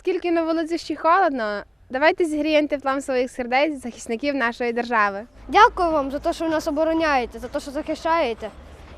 Оскільки на вулиці ще холодно, давайте зігріємо теплом своїх сердець захисників нашої держави. Дякую вам за те, що ви нас обороняєте, за те, що захищаєте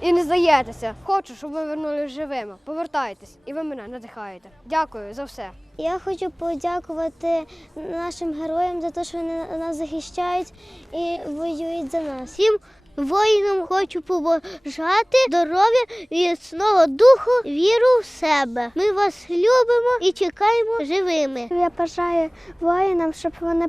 і не здаєтеся. Хочу, щоб ви вернулись живими. Повертайтесь, і ви мене надихаєте. Дякую за все. Я хочу подякувати нашим героям за те, що вони нас захищають і воюють за нас. Всім воїнам хочу побажати здоров'я, міцного духу, віру в себе. Ми вас любимо і чекаємо живими. Я бажаю воїнам, щоб вони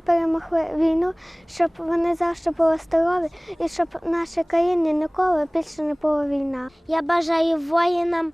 перемогли війну, щоб вони завжди були здорові і щоб в нашій країні ніколи більше не була війна. Я бажаю воїнам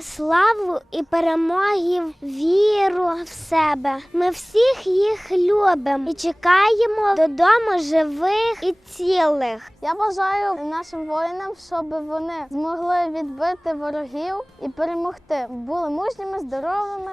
славу і перемоги, віру в себе. Ми всіх їх любимо і чекаємо додому живих і цілих. Я бажаю нашим воїнам, щоб вони змогли відбити ворогів і перемогти. Були мужніми, здоровими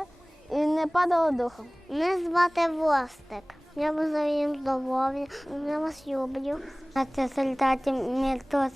і не падали духом. Мене звати Востик. Я бажаю їм здоров'я. Я вас люблю. А це солдати ми то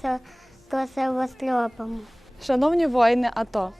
це, вас любимо. Шановні воїни АТО,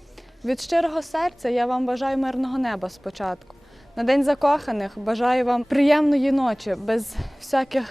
від щирого серця я вам бажаю мирного неба спочатку. На День закоханих бажаю вам приємної ночі, без всяких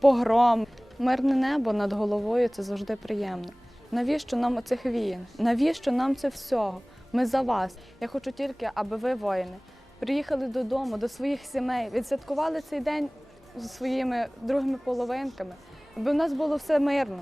погром. Мирне небо над головою це завжди приємно. Навіщо нам оцих війн? Навіщо нам це всього? Ми за вас. Я хочу тільки, аби ви, воїни, приїхали додому, до своїх сімей, відсвяткували цей день зі своїми другими половинками, аби в нас було все мирно,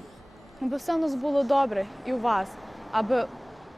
аби все у нас було добре і у вас, аби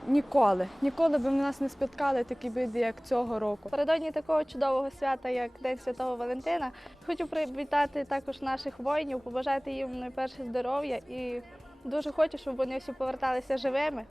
ніколи, ніколи би в нас не спіткали такі біди, як цього року. Напередодні такого чудового свята, як День Святого Валентина, хочу привітати також наших воїнів, побажати їм найперше здоров'я і дуже хочу, щоб вони всі поверталися живими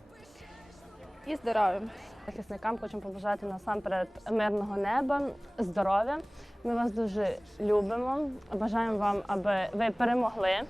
і здоровими. Захисникам хочемо побажати насамперед мирного неба, здоров'я. Ми вас дуже любимо. Бажаємо вам, аби ви перемогли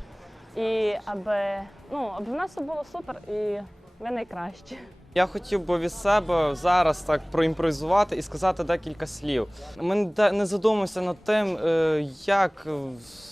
і аби, ну, аби в нас все було супер і ви найкращі. Я хотів би від себе зараз так проімпровізувати і сказати декілька слів. Ми не задумуємося над тим, е, як,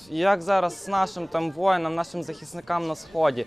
як зараз нашим там воїнам, нашим захисникам на сході.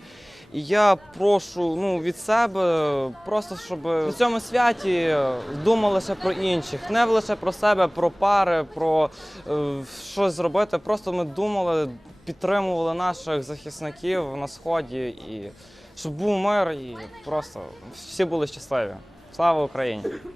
І я прошу ну, від себе просто, щоб на цьому святі думали лише про інших, не лише про себе, про пари, про е, щось зробити. Просто ми думали, підтримували наших захисників на сході і щоб був мир і просто всі були щасливі. Слава Україні! Повертайся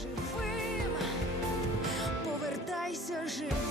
живим, повертайся живим.